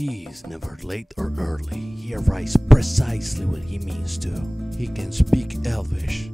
He is never late or early. He arrives precisely when he means to. He can speak Elvish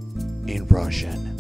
in Russian.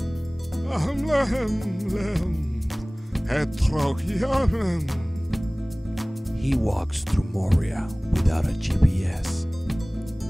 He walks through Moria without a GPS.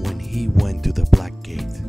When he went to the Black Gate,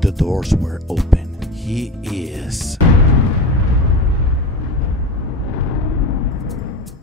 the doors were open. He is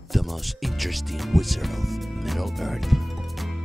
the most interesting wizard of Earth.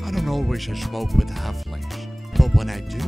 I don't always smoke with halflings, but when I do,